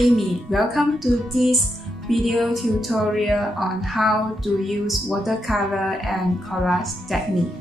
am Ammi. Welcome to this video tutorial on how to use watercolor and collage technique.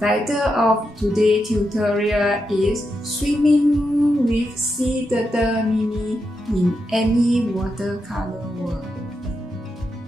Title of today's tutorial is Swimming with Sea Turtle Mimi in Ammi Watercolor World.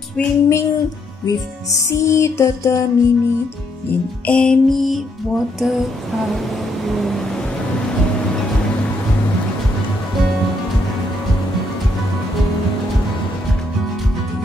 Swimming with Sea Turtle Mimi in Ammi watercolor world.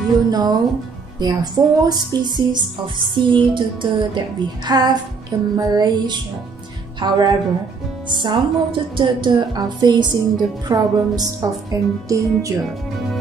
You know there are four species of sea turtle that we have in Malaysia. However, some of the turtle are facing the problems of endangered.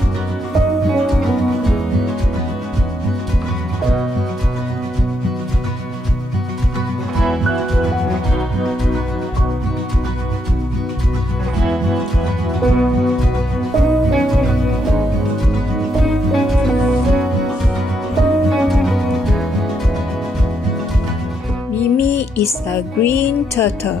Is a green turtle.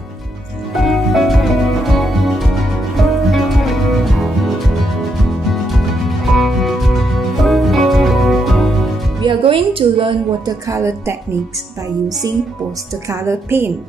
We are going to learn watercolor techniques by using watercolor paint.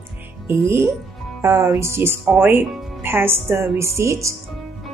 A, uh, which is oil pastel resist,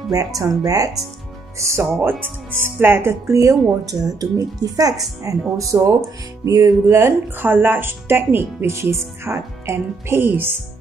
wet on wet, salt, splatter clear water to make effects and also we will learn collage technique which is cut and paste.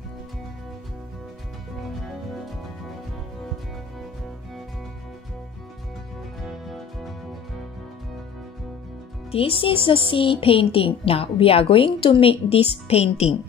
This is a sea painting. Now we are going to make this painting.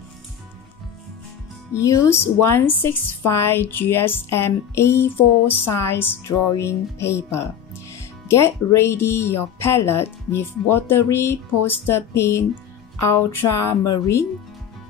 Use 165 GSM A4 size drawing paper. Get ready your palette with watery poster paint, ultramarine,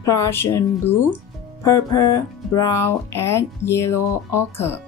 Prussian blue, purple, brown, and yellow ochre.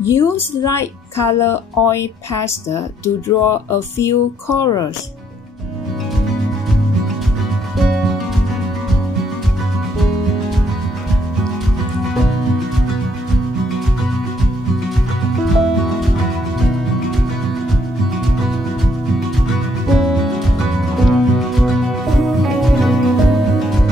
Use light color oil pastel to draw a few colors.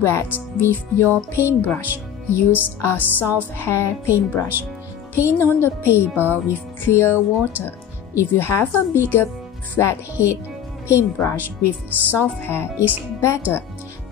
Wet with your paintbrush. Use a soft hair paintbrush. Paint on the paper with clear water. If you have a bigger flat head paintbrush with soft hair is better.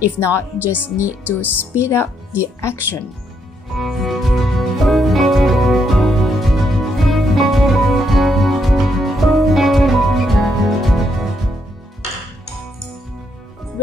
If not, just need to speed up the action.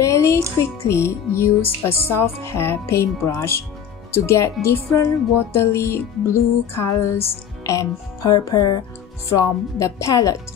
Really quickly use a soft hair paintbrush to get different watery blue colors and purple from the palette.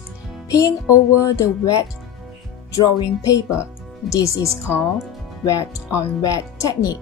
Paint over the wet drawing paper. This is called wet on wet technique.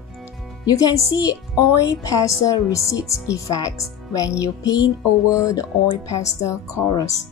You can see oil pastel resist effects when you paint over the oil pastel colors.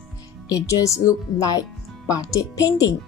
It just looks like batik painting.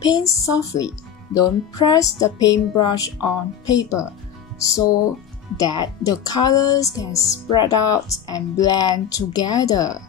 Paint softly. Don't press the paintbrush on paper so that the colors can spread out and blend together.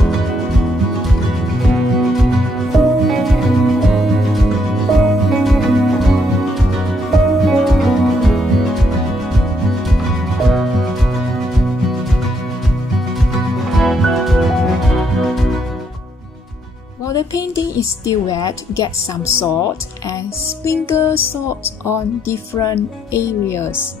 The painting is still wet, get some salt and sprinkle salt on different areas.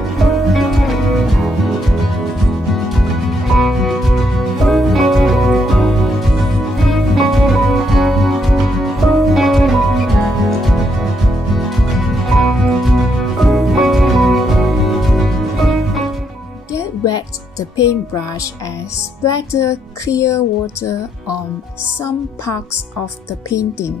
Paintbrush and splatter clear water on some parts of the painting.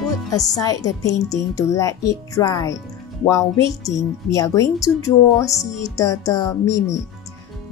Put aside the painting to let it dry. While waiting, we are going to draw sea turtle Mimi.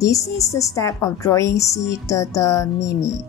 This is the step of drawing sea turtle Mimi.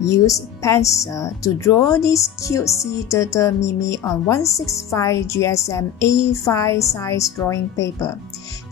Use pencil to draw this cute sea turtle Mimi on 165 GSM A5 size drawing paper.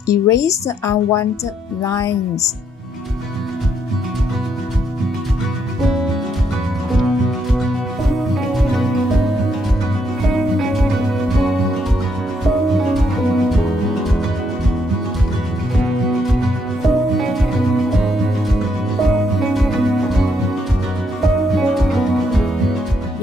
Erase the unwanted lines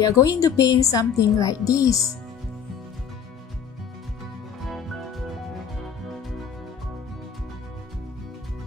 are going to paint something like this.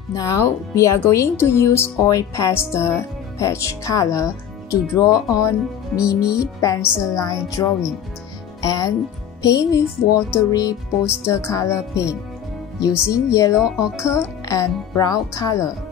Now we are going to use oil pastel patch color to draw on Mimi pencil line drawing and paint with watery poster color paint using yellow ochre and brown color.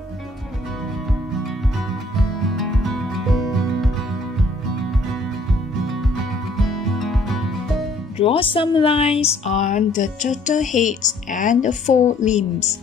Draw some lines on the turtle head and the four limbs.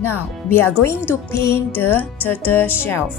Now we are going to paint the turtle shell.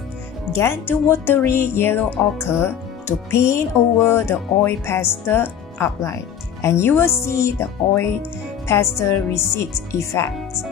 Get the watery yellow ochre to paint over the oil pastel outline and you will see the oil pastel resist effect.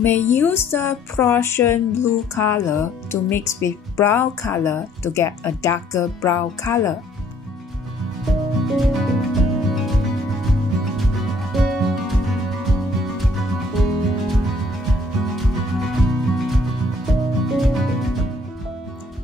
May use the Prussian blue color to mix with brown color to get a darker brown color.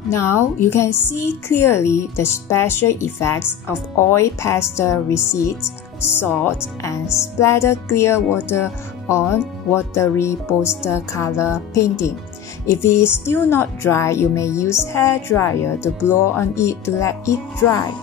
Now you can see clearly the special effects of oil pastel resist, salt, and splatter clear water on watery poster color painting. If it is still not dry, you may use hair dryer to blow on it to let it dry.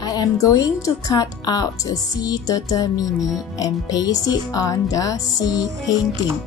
I am going to cut out a sea turtle Mimi and paste it on the sea painting.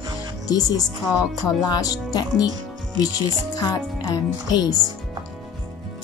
This is called collage technique, which is cut and paste.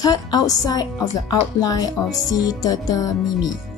Cut outside of the outline of turtle Mimi.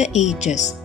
The edges.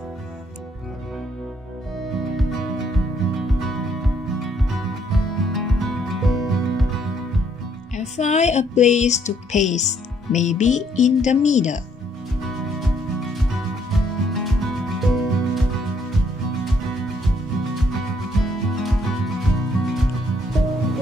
find a place to paste, maybe in the middle.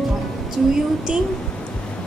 What do you think?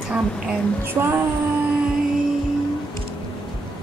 Come and try!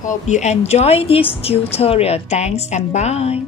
Hope you enjoy this tutorial. Thanks and bye!